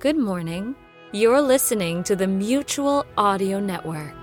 Good morning. You're listening to the Mutual Audio Network.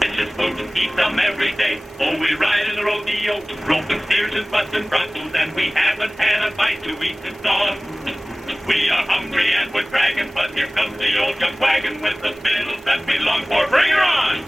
It's just food to eat them every day. Oh, we ride in the rodeo, roping steers and busting broncos, and we haven't had a bite to eat since dawn. We are hungry and we're dragging, but here comes the old junk wagon with the fiddles that we long for. Bring her on!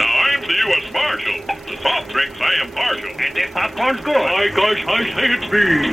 Now I'm the U.S. Marshal. To soft drinks, I am partial. And this popcorn's good. My gosh, I say it be.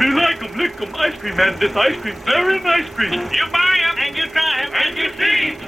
We like 'em, lick 'em, ice cream, and this ice cream, very nice cream. You buy 'em and you try 'em and you see.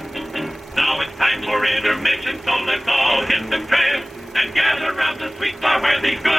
Now it's time for intermission, so let's all hit the trail and gather around the sweet bar where these goodies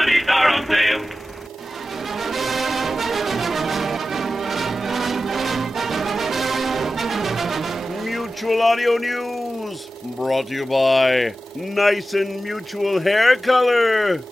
Mutual Audio News, brought to you by Nice and Mutual Hair Color.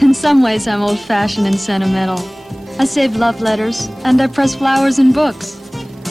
In some ways, I'm old fashioned and sentimental. I save love letters and I press flowers in books.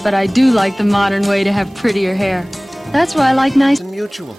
But I do like the modern way to have prettier hair. That's why I like nice. and mutual.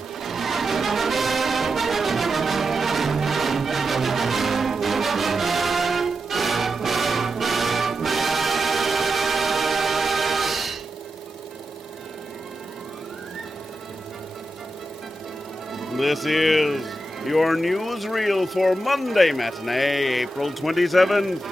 This is your newsreel for Monday matinee, April 27th.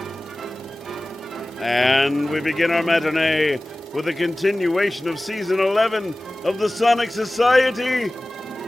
And we begin our matinee with a continuation of season 11 of the Sonic Society.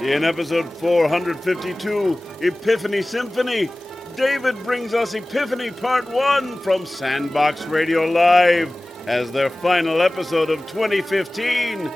In episode 452, Epiphany Symphony, David brings us Epiphany Part 1 from Sandbox Radio Live as their final episode of 2015.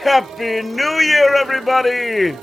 Happy New Year, everybody!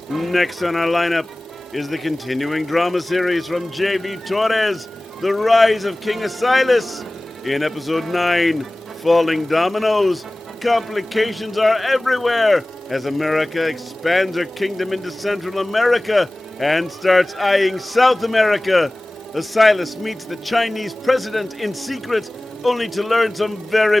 Next on our lineup is the continuing drama series from J.B. Torres, The Rise of King Asilas. In episode 9, Falling Dominoes, complications are everywhere as America expands her kingdom into Central America and starts eyeing South America. Asilas meets the Chinese president in secret, only to learn some very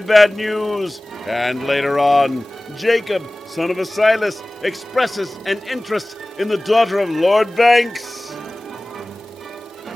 bad news. And later on, Jacob, son of Asilas, expresses an interest in the daughter of Lord Banks.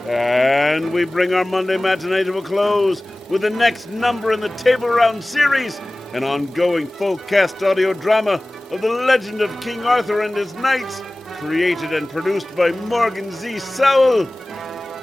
And we bring our Monday matinee to a close with the next number in the Table Round series, an ongoing full cast audio drama of the legend of King Arthur and his knights, created and produced by Morgan Z. Sowell.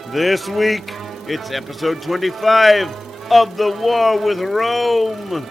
This week, it's episode 25 of The War with Rome.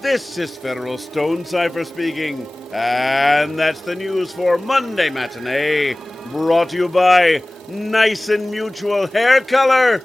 This is Federal Stone Cipher speaking, and that's the news for Monday matinee, brought to you by Nice and Mutual Hair Color.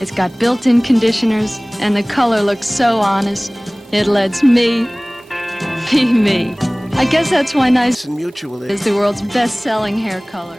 It's got built in conditioners, and the color looks so honest. It lets me be me. I guess that's why Nice Nice and mutual is is. the world's best selling hair color.